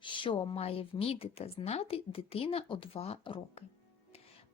що має вміти та знати дитина у 2 роки.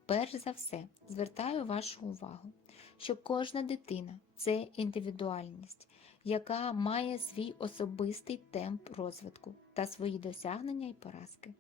Перш за все, звертаю вашу увагу, що кожна дитина це індивідуальність, яка має свій особистий темп розвитку та свої досягнення і поразки.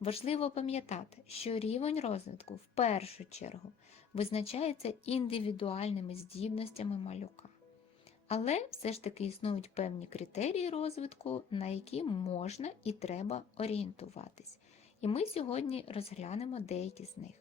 Важливо пам'ятати, що рівень розвитку в першу чергу визначається індивідуальними здібностями малюка. Але все ж таки існують певні критерії розвитку, на які можна і треба орієнтуватись. І ми сьогодні розглянемо деякі з них.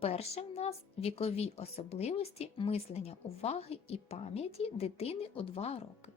Перше в нас вікові особливості мислення уваги і пам'яті дитини у 2 роки.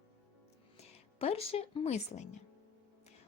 Перше мислення.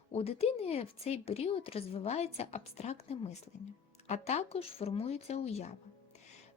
У дитини в цей період розвивається абстрактне мислення, а також формується уява.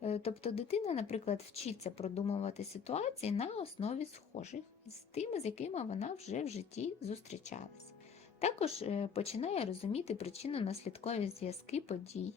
Е, Тобто дитина, наприклад, вчиться продумувати ситуації на основі схожих з тими, з якими вона вже в житті зустрічалась. Також е, починає розуміти причинно-наслідкові зв'язки подій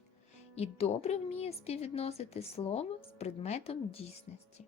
і добре вміє співвідносити слово з предметом дійсності.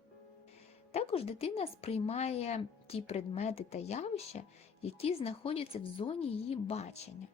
Також дитина сприймає ті предмети та явища, які знаходяться в зоні її бачення.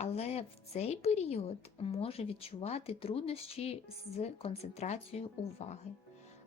Але в цей період може відчувати труднощі з концентрацією уваги.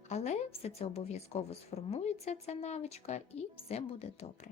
Але все це обов'язково сформується, ця навичка, і все буде добре.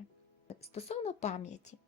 Стосовно пам'яті,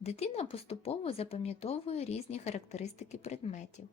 дитина поступово запам'ятовує різні характеристики предметів,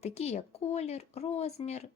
такі як колір, розмір.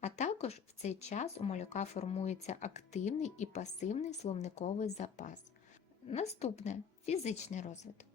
А також в цей час у малюка формується активний і пасивний словниковий запас. Наступне фізичний розвиток.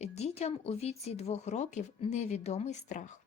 Дітям у віці двох років невідомий страх.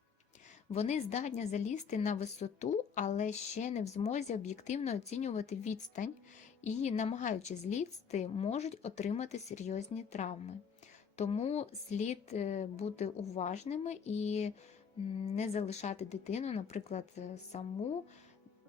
Вони здатні залізти на висоту, але ще не в змозі об'єктивно оцінювати відстань і, намагаючись злізти, можуть отримати серйозні травми. Тому слід е, бути уважними і не залишати дитину, наприклад, саму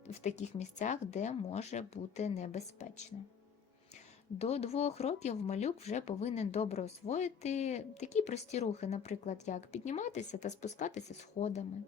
в таких місцях, де може бути небезпечно. До двох років малюк вже повинен добре освоїти такі прості рухи, наприклад, як підніматися та спускатися сходами,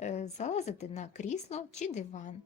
е, залазити на крісло чи диван,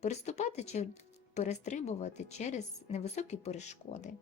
переступати чи перестрибувати через невисокі перешкоди.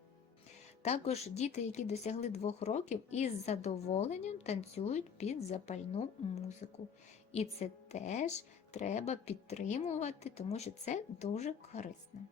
Також діти, які досягли двох років, із задоволенням танцюють під запальну музику. І це теж треба підтримувати, тому що це дуже корисно.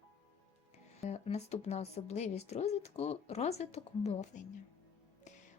Е, Наступна особливість розвитку розвиток мовлення.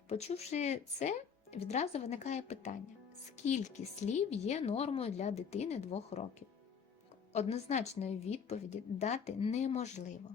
Почувши це, відразу виникає питання: скільки слів є нормою для дитини двох років? Однозначної відповіді дати неможливо.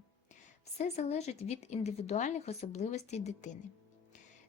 Все залежить від індивідуальних особливостей дитини.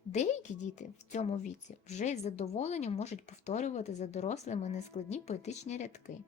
Деякі діти в цьому віці вже із задоволенням можуть повторювати за дорослими нескладні поетичні рядки,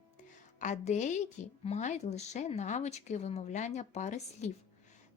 а деякі мають лише навички вимовляння пари слів,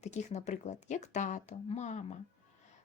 таких, наприклад, як тато, мама.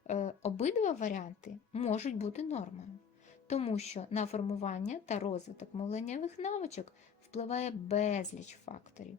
Е, Обидва варіанти можуть бути нормою, тому що на формування та розвиток мовленнєвих навичок впливає безліч факторів.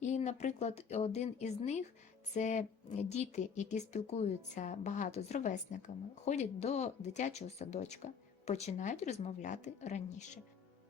І, наприклад, один із них це діти, які спілкуються багато з ровесниками, ходять до дитячого садочка, починають розмовляти раніше.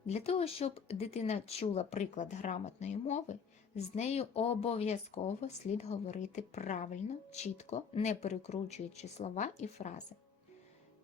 Для того, щоб дитина чула приклад грамотної мови, з нею обов'язково слід говорити правильно, чітко, не перекручуючи слова і фрази.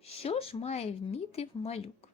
Що ж має вміти в малюк?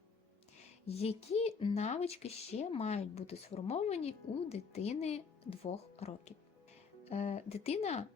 Які навички ще мають бути сформовані у дитини двох років? Е, Дитина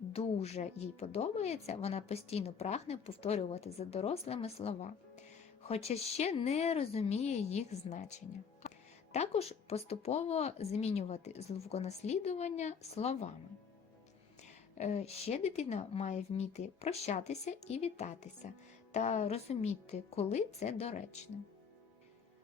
дуже їй подобається, вона постійно прагне повторювати за дорослими слова, хоча ще не розуміє їх значення. Також поступово змінювати звуконаслідування словами. Е, Ще дитина має вміти прощатися і вітатися та розуміти, коли це доречно.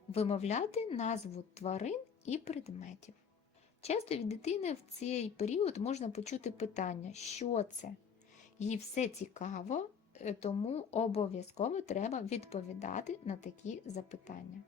Вимовляти назву тварин і предметів. Часто від дитини в цей період можна почути питання, що це? Їй все цікаво, тому обов'язково треба відповідати на такі запитання.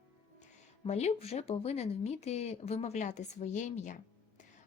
Малюк вже повинен вміти вимовляти своє ім'я,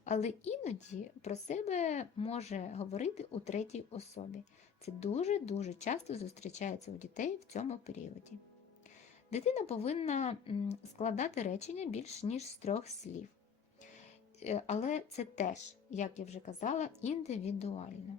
але іноді про себе може говорити у третій особі. Це дуже-дуже часто зустрічається у дітей в цьому періоді. Дитина повинна складати речення більш ніж з трьох слів. Е, Але це теж, як я вже казала, індивідуально.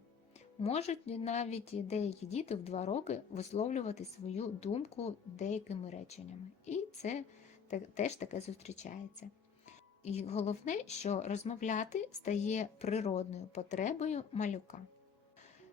Можуть навіть деякі діти в 2 роки висловлювати свою думку деякими реченнями. І це теж таке зустрічається. І головне, що розмовляти стає природною потребою малюка.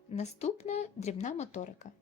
Наступне дрібна моторика.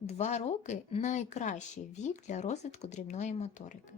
Два роки найкращий вік для розвитку дрібної моторики,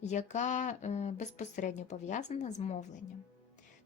яка е, безпосередньо пов'язана з мовленням.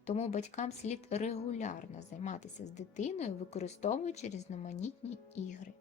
Тому батькам слід регулярно займатися з дитиною, використовуючи різноманітні ігри.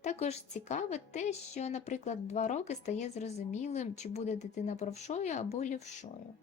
Також цікаве те, що, наприклад, в два роки стає зрозумілим, чи буде дитина правшою або лівшою,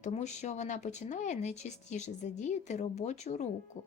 тому що вона починає найчастіше задіяти робочу руку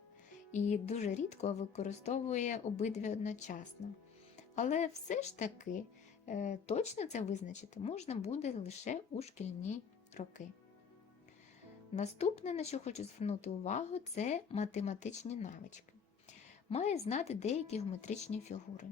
і дуже рідко використовує обидві одночасно. Але все ж таки е, точно це визначити можна буде лише у шкільні роки. Наступне, на що хочу звернути увагу, це математичні навички. Має знати деякі геометричні фігури: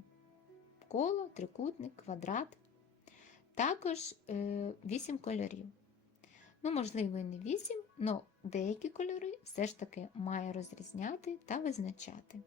коло, трикутник, квадрат, також е, 8 кольорів. Ну, можливо, і не 8, але деякі кольори все ж таки має розрізняти та визначати.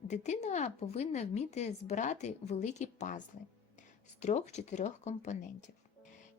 Дитина повинна вміти збирати великі пазли з трьох-чотирьох компонентів.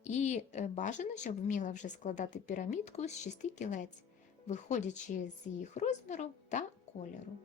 І е, бажано, щоб вміла вже складати пірамідку з шести кілець, виходячи з їх розміру та кольору.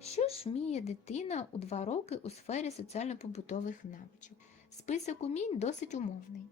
Що ж вміє дитина у 2 роки у сфері соціально-побутових навичок? Список умінь досить умовний,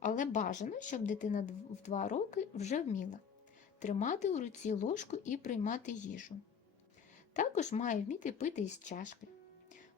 але бажано, щоб дитина в 2 роки вже вміла тримати у руці ложку і приймати їжу. Також має вміти пити із чашки,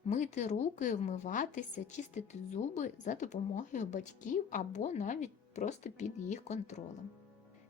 мити руки, вмиватися, чистити зуби за допомогою батьків або навіть просто під їх контролем.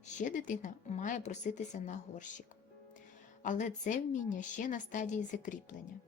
Ще дитина має проситися на горщик. Але це вміння ще на стадії закріплення.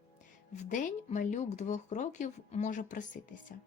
Вдень малюк двох років може проситися,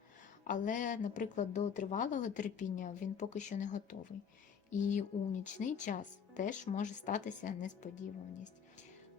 але, наприклад, до тривалого терпіння він поки що не готовий. І у нічний час теж може статися несподіваність.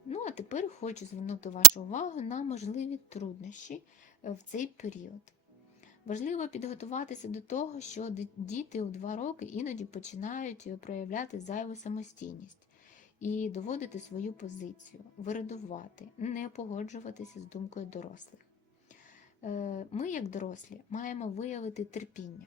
Ну, а тепер хочу звернути вашу увагу на можливі труднощі е, в цей період. Важливо підготуватися до того, що діти у 2 роки іноді починають е, проявляти зайву самостійність і доводити свою позицію, вирадувати, не погоджуватися з думкою дорослих. Е, Ми, як дорослі, маємо виявити терпіння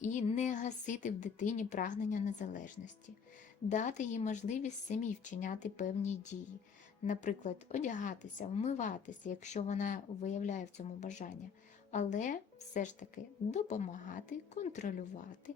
і не гасити в дитині прагнення незалежності, дати їй можливість самі вчиняти певні дії, наприклад, одягатися, вмиватися, якщо вона виявляє в цьому бажання, але все ж таки допомагати, контролювати.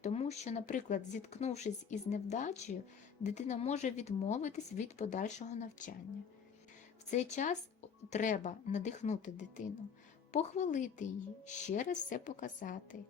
Тому що, наприклад, зіткнувшись із невдачею, дитина може відмовитись від подальшого навчання. В цей час треба надихнути дитину, похвалити її, ще раз все показати,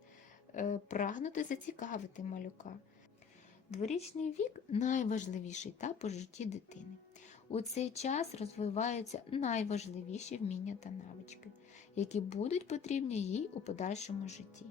прагнути зацікавити малюка. Дворічний вік найважливіший етап у житті дитини. У цей час розвиваються найважливіші вміння та навички, які будуть потрібні їй у подальшому житті.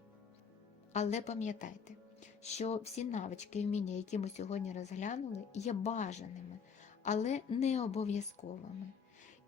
Але пам'ятайте, що всі навички і вміння, які ми сьогодні розглянули, є бажаними, але не обов'язковими.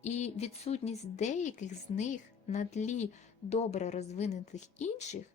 І відсутність деяких з них на тлі добре розвинутих інших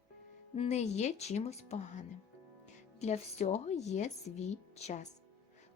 не є чимось поганим. Для всього є свій час.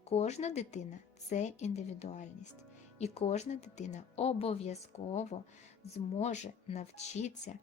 Кожна дитина це індивідуальність, і кожна дитина обов'язково зможе навчитися,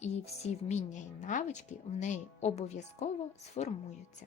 і всі вміння і навички в неї обов'язково сформуються.